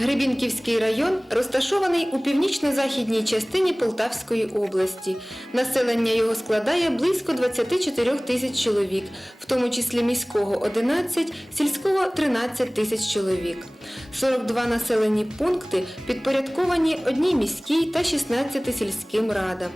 Гребінківський район розташований у північно-західній частині Полтавської області. Населення його складає близько 24 тисяч чоловік, в тому числі міського 11, сільського 13 тисяч чоловік. 42 населені пункти підпорядковані одній міській та 16 сільським радам.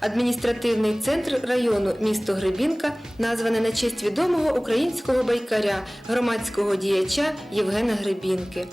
Адміністративний центр району місто Гребінка назване на честь відомого українського байкаря, громадського діяча Євгена Гребінки.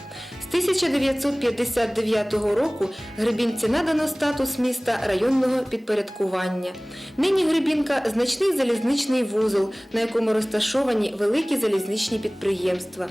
З 1959 року Гребінці надано статус міста районного підпорядкування. Нині Гребінка значний залізничний вузол, на якому розташовані великі залізничні підприємства.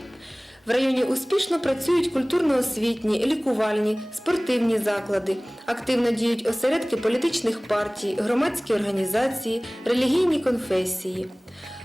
В районі успішно працюють культурно-освітні, лікувальні, спортивні заклади, активно діють осередки політичних партій, громадські організації, релігійні конфесії.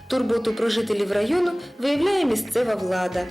Турботу про жителів району виявляє місцева влада.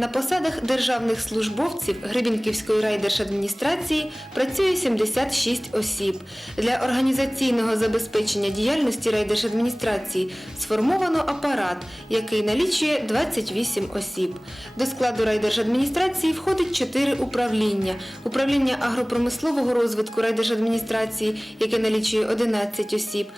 На посадах державних службовців Гребінківської райдержадміністрації працює 76 осіб. Для організаційного забезпечення діяльності райдержадміністрації сформовано апарат, який налічує 28 осіб. До складу райдержадміністрації входить 4 управління: управління агропромислового розвитку райдержадміністрації, яке налічує 11 осіб,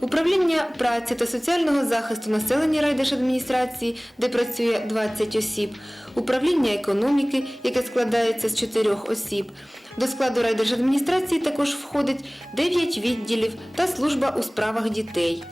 управління праці та соціального захисту населення райдержадміністрації, де працює 20 осіб управління економіки, яке складається з чотирьох осіб. До складу райдержадміністрації також входить 9 відділів та служба у справах дітей.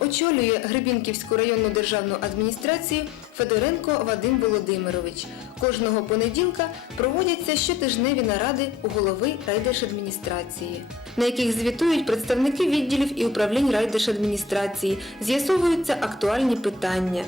Очолює Гребінківську районну державну адміністрацію Федоренко Вадим Володимирович. Кожного понеділка проводяться щотижневі наради у голови райдержадміністрації, на яких звітують представники відділів і управлінь райдержадміністрації, з'ясовуються актуальні питання.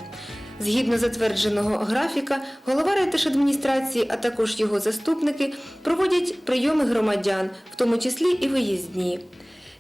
Згідно затвердженого графіка, голова райдержадміністрації, а також його заступники проводять прийоми громадян, в тому числі і виїзні.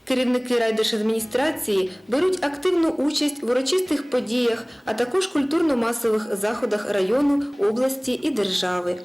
Керівники райдержадміністрації беруть активну участь в урочистих подіях, а також культурно-масових заходах району, області і держави.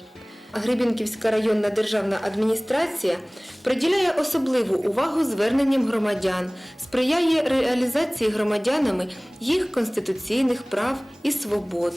Гребінківська районна державна адміністрація приділяє особливу увагу зверненням громадян, сприяє реалізації громадянами їх конституційних прав і свобод.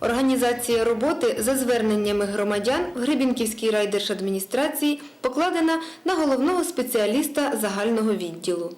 Організація роботи за зверненнями громадян в Гребінківській райдержадміністрації покладена на головного спеціаліста загального відділу.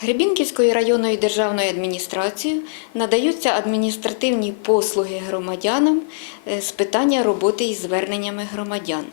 Гребінківською районною державною адміністрацією надаються адміністративні послуги громадянам е, з питання роботи із зверненнями громадян.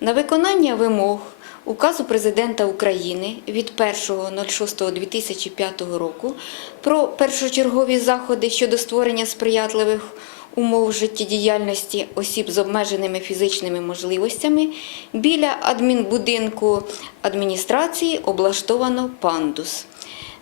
На виконання вимог Указу Президента України від 1.06.2005 року про першочергові заходи щодо створення сприятливих умов життєдіяльності осіб з обмеженими фізичними можливостями біля адмінбудинку адміністрації облаштовано пандус.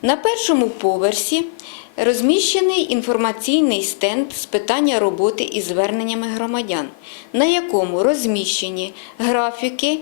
На першому поверсі розміщений інформаційний стенд з питання роботи із зверненнями громадян, на якому розміщені графіки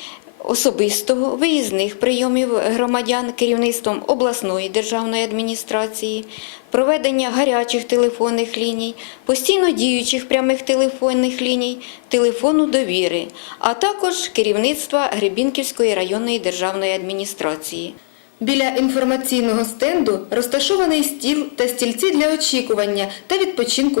особистого виїзних прийомів громадян керівництвом обласної державної адміністрації, проведення гарячих телефонних ліній, постійно діючих прямих телефонних ліній, телефону довіри, а також керівництва Гребінківської районної державної адміністрації. Біля інформаційного стенду розташований стіл та стільці для очікування та відпочинку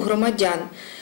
громадян.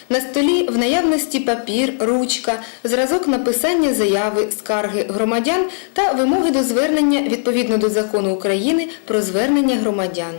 На столі в наявності папір, ручка, зразок написання заяви, скарги громадян та вимоги до звернення відповідно до закону України про звернення громадян.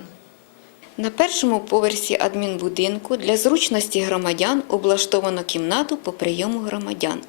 На першому поверсі адмінбудинку для зручності громадян облаштовано кімнату по прийому громадян.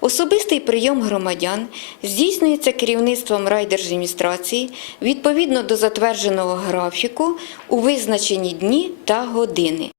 Особистий прийом громадян здійснюється керівництвом райдержадміністрації відповідно до затвердженого графіку у визначені дні та години.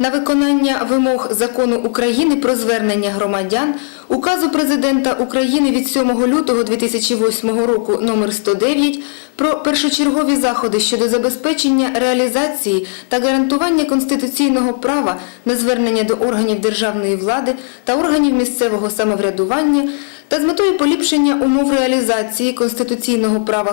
На виконання вимог Закону України про звернення громадян, указу Президента України від 7 лютого 2008 року номер 109 про першочергові заходи щодо забезпечення реалізації та гарантування конституційного права на звернення до органів державної влади та органів місцевого самоврядування та з метою поліпшення умов реалізації конституційного права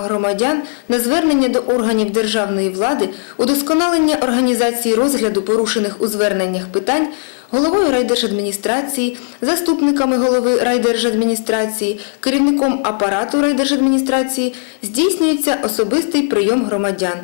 громадян на звернення до органів державної влади, удосконалення організації розгляду порушених у зверненнях питань головою райдержадміністрації, заступниками голови райдержадміністрації, керівником апарату райдержадміністрації здійснюється особистий прийом громадян.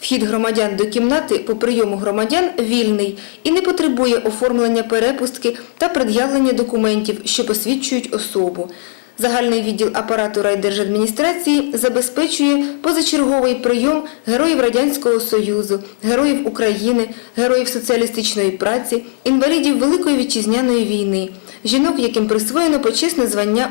Вхід громадян до кімнати по прийому громадян вільний і не потребує оформлення перепустки та пред'явлення документів, що посвідчують особу. Загальний відділ апарату райдержадміністрації забезпечує позачерговий прийом героїв Радянського Союзу, героїв України, героїв соціалістичної праці, інвалідів Великої вітчизняної війни, жінок, яким присвоєно почесне звання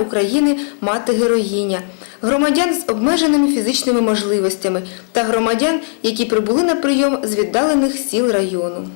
України мати-героїня, громадян з обмеженими фізичними можливостями та громадян, які прибули на прийом з віддалених сіл району.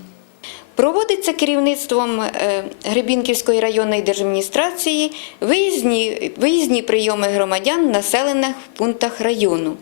Проводиться керівництвом е, Гребінківської районної держадміністрації виїзні, виїзні прийоми громадян в населених пунктах району.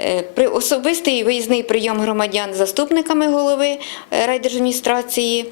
Е, При особистий виїзний прийом громадян заступниками голови е, райдержадміністрації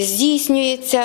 здійснюється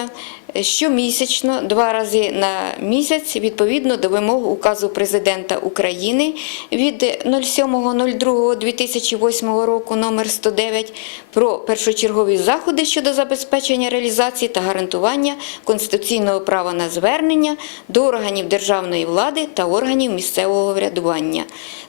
щомісячно, два рази на місяць, відповідно до вимог указу президента України від 07.02.2008 року номер 109 про першочергові заходи щодо забезпечення реалізації та гарантування конституційного права на звернення до органів державної влади та органів місцевого врядування.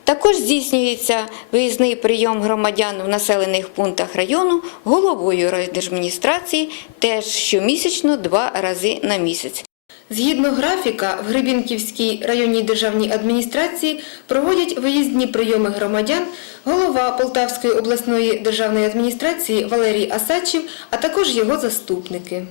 Також здійснюється виїзний прийом громадян в населених пунктах району головою райдержадміністрації теж щомісячно два рази на місяць. Згідно графіка, в Гребінківській районній державній адміністрації проводять виїзні прийоми громадян голова Полтавської обласної державної адміністрації Валерій Асачів, а також його заступники.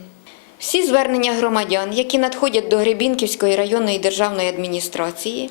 Всі звернення громадян, які надходять до Гребінківської районної державної адміністрації,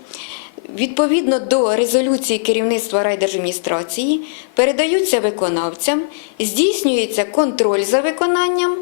відповідно до резолюції керівництва райдержадміністрації, передаються виконавцям, здійснюється контроль за виконанням,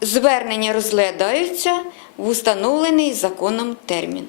звернення розглядаються в установлений законом термін.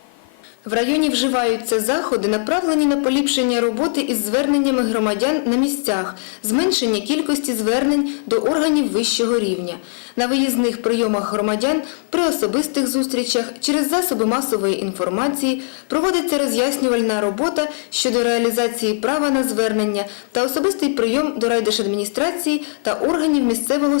В районі вживаються заходи, направлені на поліпшення роботи із зверненнями громадян на місцях, зменшення кількості звернень до органів вищого рівня. На виїзних прийомах громадян при особистих зустрічах через засоби масової інформації проводиться роз'яснювальна робота щодо реалізації права на звернення та особистий прийом до райдержадміністрації та органів місцевого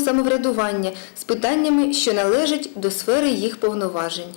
самоврядування з питаннями, що належать до сфери їх повноважень.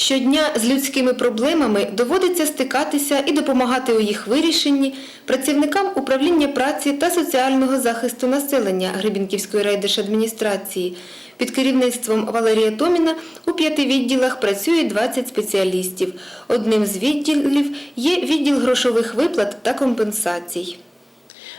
Щодня з людськими проблемами доводиться стикатися і допомагати у їх вирішенні працівникам управління праці та соціального захисту населення Гребінківської райдержадміністрації. Під керівництвом Валерія Томіна у п'яти відділах працює 20 спеціалістів. Одним з відділів є відділ грошових виплат та компенсацій.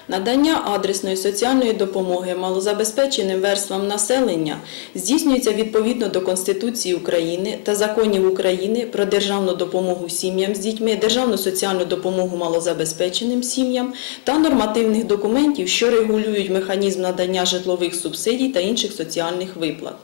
Надання адресної соціальної допомоги малозабезпеченим верствам населення здійснюється відповідно до Конституції України та законів України про державну допомогу сім'ям з дітьми, державну соціальну допомогу малозабезпеченим сім'ям та нормативних документів, що регулюють механізм надання житлових субсидій та інших соціальних виплат.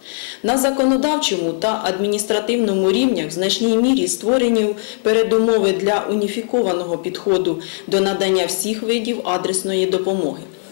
На законодавчому та адміністративному рівнях в значній мірі створені передумови для уніфікованого підходу до надання всіх видів адресної допомоги.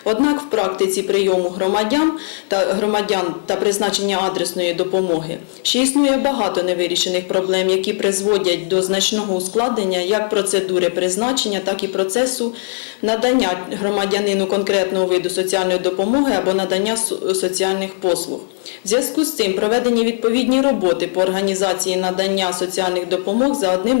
Однак в практиці прийому громадян та громадян та призначення адресної допомоги ще існує багато невирішених проблем, які призводять до значного ускладнення як процедури призначення, так і процесу надання громадянину конкретного виду соціальної допомоги або надання соціальних послуг. В зв'язку з цим проведені відповідні роботи по організації надання соціальних допомог за одним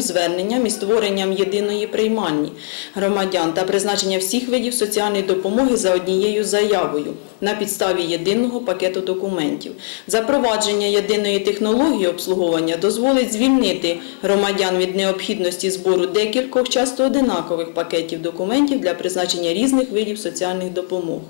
зверненням і створенням єдиної приймальні громадян та призначення всіх видів соціальної допомоги за однією заявою на підставі єдиного пакету документів. Запровадження єдиної технології обслуговування дозволить звільнити громадян від необхідності збору декількох часто одинакових пакетів документів для призначення різних видів соціальних допомог.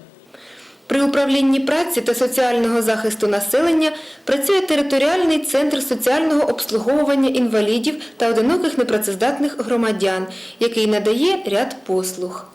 При управлінні праці та соціального захисту населення працює територіальний центр соціального обслуговування інвалідів та одиноких непрацездатних громадян, який надає ряд послуг.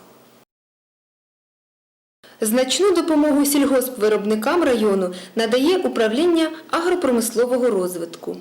Значну допомогу сільгоспвиробникам району надає управління агропромислового розвитку.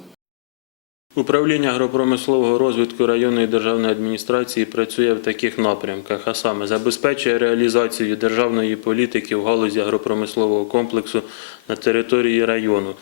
Управління агропромислового розвитку районної державної адміністрації працює в таких напрямках, а саме забезпечує реалізацію державної політики в галузі агропромислового комплексу на території району,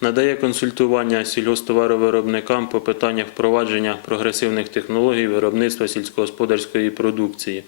надає консультування сільгосптоваровиробникам по питаннях впровадження прогресивних технологій виробництва сільськогосподарської продукції,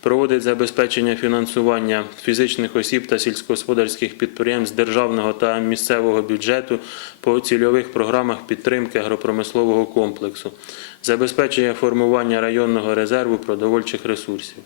проводить забезпечення фінансування фізичних осіб та сільськогосподарських підприємств державного та місцевого бюджету по цільових програмах підтримки агропромислового комплексу, забезпечує формування районного резерву продовольчих ресурсів.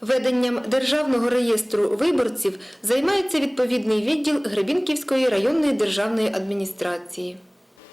Веденням Державного реєстру виборців займається відповідний відділ Гребінківської районної державної адміністрації.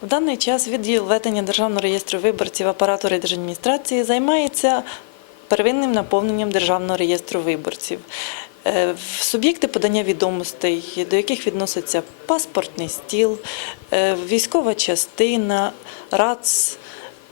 В даний час відділ ведення Державного реєстру виборців апарату райдержадміністрації займається первинним наповненням Державного реєстру виборців. Е, Суб'єкти подання відомостей, до яких відноситься паспортний стіл, е, військова частина, РАЦ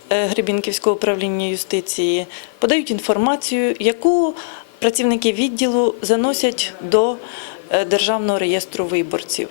е, Гребінківського управління юстиції, подають інформацію, яку працівники відділу заносять до Державного реєстру виборців.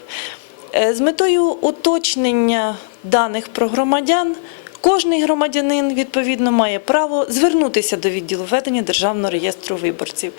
З метою уточнення даних про громадян, кожний громадянин відповідно має право звернутися до відділу ведення Державного реєстру виборців,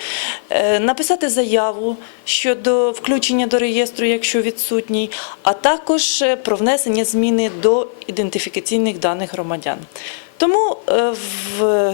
е, написати заяву щодо включення до реєстру, якщо відсутній, а також е, про внесення зміни до ідентифікаційних даних громадян. Тому е, в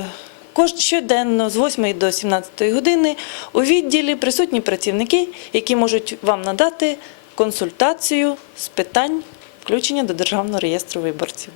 Щоденно з 8 до 17 години у відділі присутні працівники, які можуть вам надати консультацію з питань включення до Державного реєстру виборців.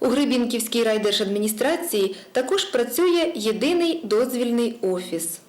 У Грибінківській райдержадміністрації також працює єдиний дозвільний офіс.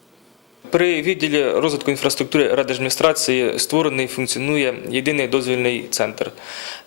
При відділі розвитку інфраструктури рададміністрації створений функціонує єдиний дозвільний центр.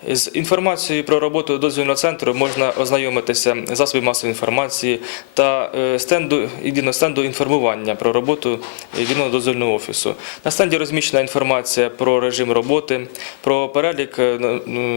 З інформацією про роботу дозвільного центру можна ознайомитися з засобів масової інформації та е, стенду єдиного стенду інформування про роботу єдиного дозвільного офісу. На стенді розміщена інформація про режим роботи, про перелік е,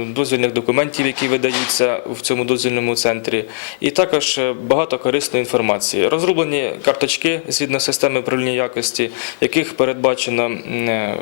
дозвільних документів, які видаються в цьому дозвільному центрі, і також е, багато корисної інформації. Розроблені карточки згідно системи управління якості, яких передбачено е,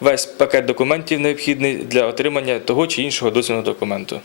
весь пакет документів необхідний для отримання того чи іншого дозвільного документу.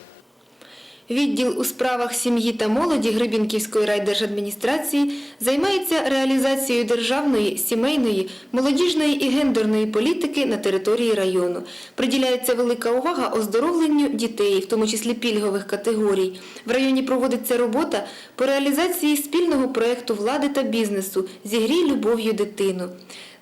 Відділ у справах сім'ї та молоді Гребінківської райдержадміністрації займається реалізацією державної, сімейної, молодіжної і гендерної політики на території району. Приділяється велика увага оздоровленню дітей, в тому числі пільгових категорій. В районі проводиться робота по реалізації спільного проєкту влади та бізнесу «Зігрій любов'ю дитину».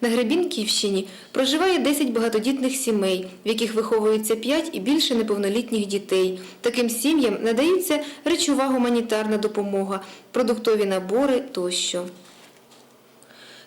На Гребінківщині проживає 10 багатодітних сімей, в яких виховується 5 і більше неповнолітніх дітей. Таким сім'ям надається речова гуманітарна допомога, продуктові набори тощо.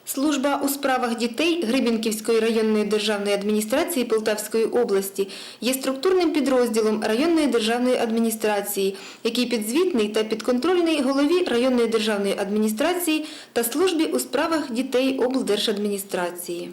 Служба у справах дітей Гребінківської районної державної адміністрації Полтавської області є структурним підрозділом районної державної адміністрації, який підзвітний та підконтрольний голові районної державної адміністрації та службі у справах дітей облдержадміністрації.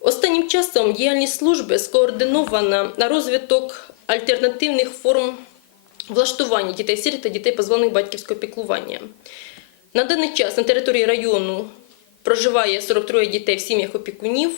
Останнім часом діяльність служби скоординована на розвиток альтернативних форм влаштування дітей сиріт та дітей позбавлених батьківського піклування. На даний час на території району проживає 43 дітей в сім'ях опікунів,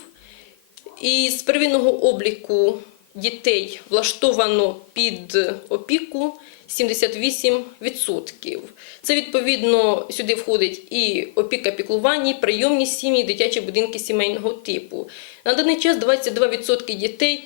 і з первинного обліку дітей влаштовано під опіку 78%. Це відповідно сюди входить і опіка піклування, прийомні сім'ї, дитячі будинки сімейного типу. На даний час 22% дітей,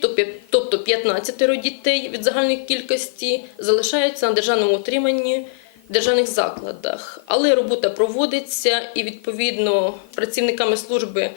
тобто 15 дітей від загальної кількості, залишаються на державному утриманні державних закладах. Але робота проводиться і відповідно працівниками служби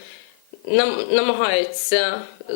нам намагаються е,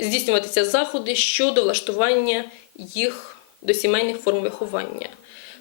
здійснюватися заходи щодо влаштування їх до сімейних форм виховання.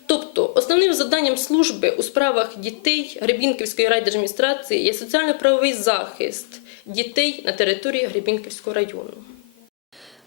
Тобто, основним завданням служби у справах дітей Гребінківської райдержадміністрації є соціально-правовий захист дітей на території Гребінківського району.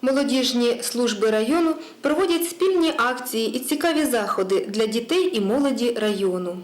Молодіжні служби району проводять спільні акції і цікаві заходи для дітей і молоді району.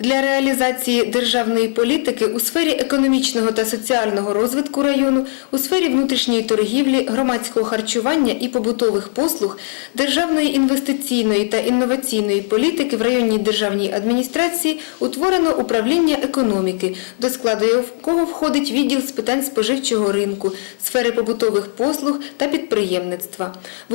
Для реалізації державної політики у сфері економічного та соціального розвитку району, у сфері внутрішньої торгівлі, громадського харчування і побутових послуг, державної інвестиційної та інноваційної політики в районній державній адміністрації утворено управління економіки, до складу якого входить відділ з питань споживчого ринку, сфери побутових послуг та підприємництва. В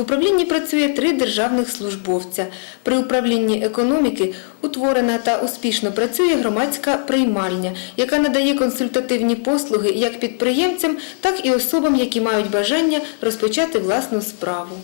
управлінні працює три державних службовця. При управлінні економіки утворена та успішно працює громадська приймальня, яка надає консультативні послуги як підприємцям, так і особам, які мають бажання розпочати власну справу.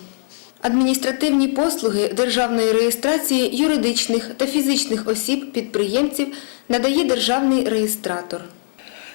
Адміністративні послуги державної реєстрації юридичних та фізичних осіб підприємців надає державний реєстратор.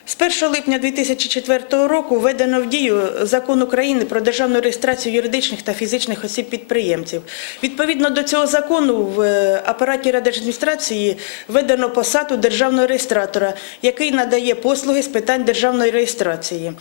З 1 липня 2004 року введено в дію закон України про державну реєстрацію юридичних та фізичних осіб підприємців. Відповідно до цього закону в е, апараті Радержадміністрації введено посаду державного реєстратора, який надає послуги з питань державної реєстрації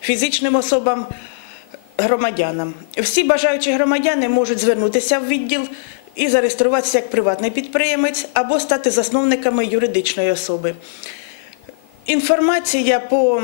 фізичним особам громадянам. Всі бажаючі громадяни можуть звернутися в відділ і зареєструватися як приватний підприємець або стати засновниками юридичної особи. Інформація по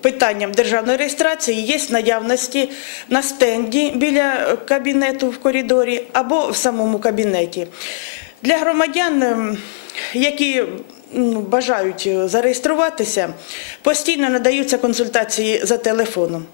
питанням державної реєстрації є в наявності на стенді біля кабінету в коридорі або в самому кабінеті. Для громадян, які ну, бажають зареєструватися, постійно надаються консультації за телефоном.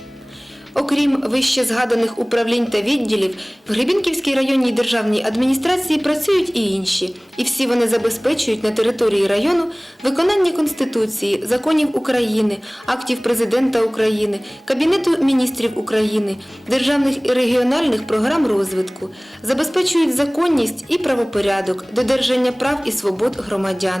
Окрім вище згаданих управлінь та відділів, в Гребінківській районній державній адміністрації працюють і інші, і всі вони забезпечують на території району виконання Конституції, законів України, актів Президента України, Кабінету міністрів України, державних і регіональних програм розвитку, забезпечують законність і правопорядок, додержання прав і свобод громадян,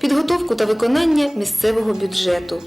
підготовку та виконання місцевого бюджету.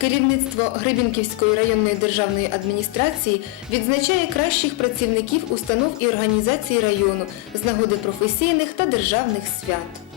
Керівництво Гребінківської районної державної адміністрації відзначає кращих працівників установ і організацій району з нагоди професійних та державних свят.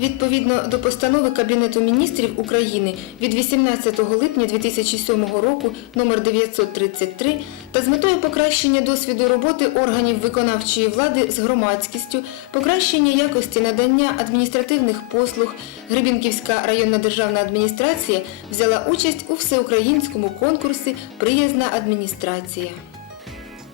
Відповідно до постанови Кабінету міністрів України від 18 липня 2007 року номер 933 та з метою покращення досвіду роботи органів виконавчої влади з громадськістю, покращення якості надання адміністративних послуг, Гребінківська районна державна адміністрація взяла участь у всеукраїнському конкурсі Приязна адміністрація.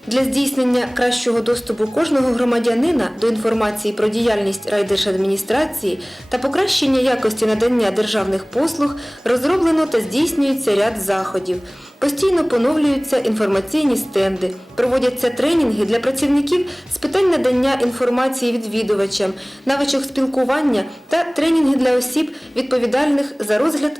Для здійснення кращого доступу кожного громадянина до інформації про діяльність райдержадміністрації та покращення якості надання державних послуг розроблено та здійснюється ряд заходів. Постійно поновлюються інформаційні стенди, проводяться тренінги для працівників з питань надання інформації відвідувачам, навичок спілкування та тренінги для осіб, відповідальних за розгляд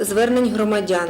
звернень громадян.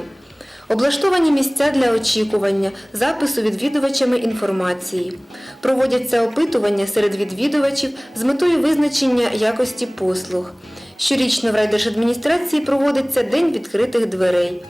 Облаштовані місця для очікування, запису відвідувачами інформації. Проводяться опитування серед відвідувачів з метою визначення якості послуг. Щорічно в райдержадміністрації проводиться День відкритих дверей.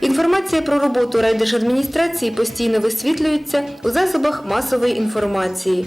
Інформація про роботу райдержадміністрації постійно висвітлюється у засобах масової інформації.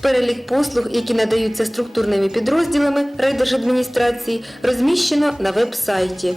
Перелік послуг, які надаються структурними підрозділами райдержадміністрації, розміщено на веб-сайті.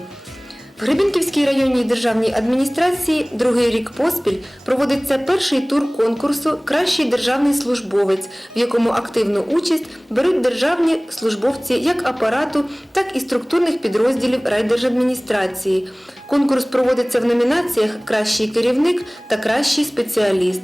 В Гребінківській районній державній адміністрації другий рік поспіль проводиться перший тур конкурсу Кращий державний службовець, в якому активну участь беруть державні службовці як апарату, так і структурних підрозділів райдержадміністрації. Конкурс проводиться в номінаціях Кращий керівник та Кращий спеціаліст.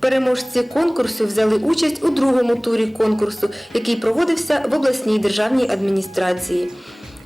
Переможці конкурсу взяли участь у другому турі конкурсу, який проводився в обласній державній адміністрації.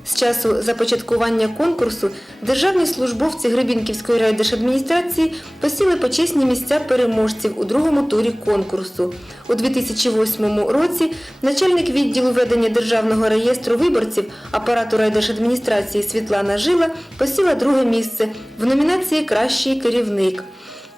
З часу започаткування конкурсу державні службовці Гребінківської райдержадміністрації посіли почесні місця переможців у другому турі конкурсу. У 2008 році начальник відділу ведення державного реєстру виборців апарату райдержадміністрації Світлана Жила посіла друге місце в номінації Кращий керівник.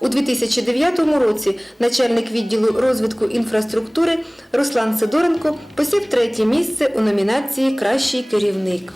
У 2009 році начальник відділу розвитку інфраструктури Руслан Сидоренко посів третє місце у номінації Кращий керівник.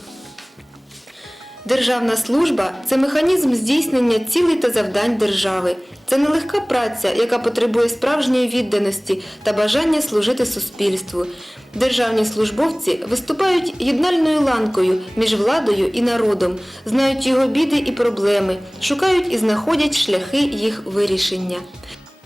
Державна служба це механізм здійснення цілей та завдань держави. Це нелегка праця, яка потребує справжньої відданості та бажання служити суспільству. Державні службовці виступають єднальною ланкою між владою і народом, знають його біди і проблеми, шукають і знаходять шляхи їх вирішення.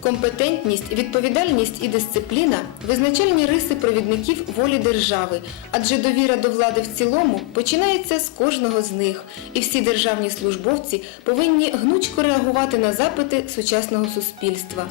Компетентність, відповідальність і дисципліна визначальні риси провідників волі держави, адже довіра до влади в цілому починається з кожного з них, і всі державні службовці повинні гнучко реагувати на запити сучасного суспільства.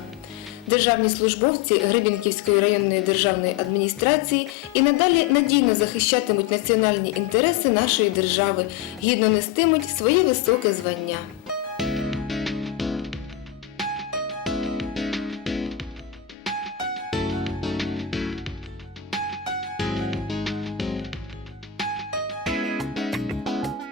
Державні службовці Гребінківської районної державної адміністрації і надалі надійно захищатимуть національні інтереси нашої держави, гідно нестимуть своє високе звання.